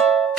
you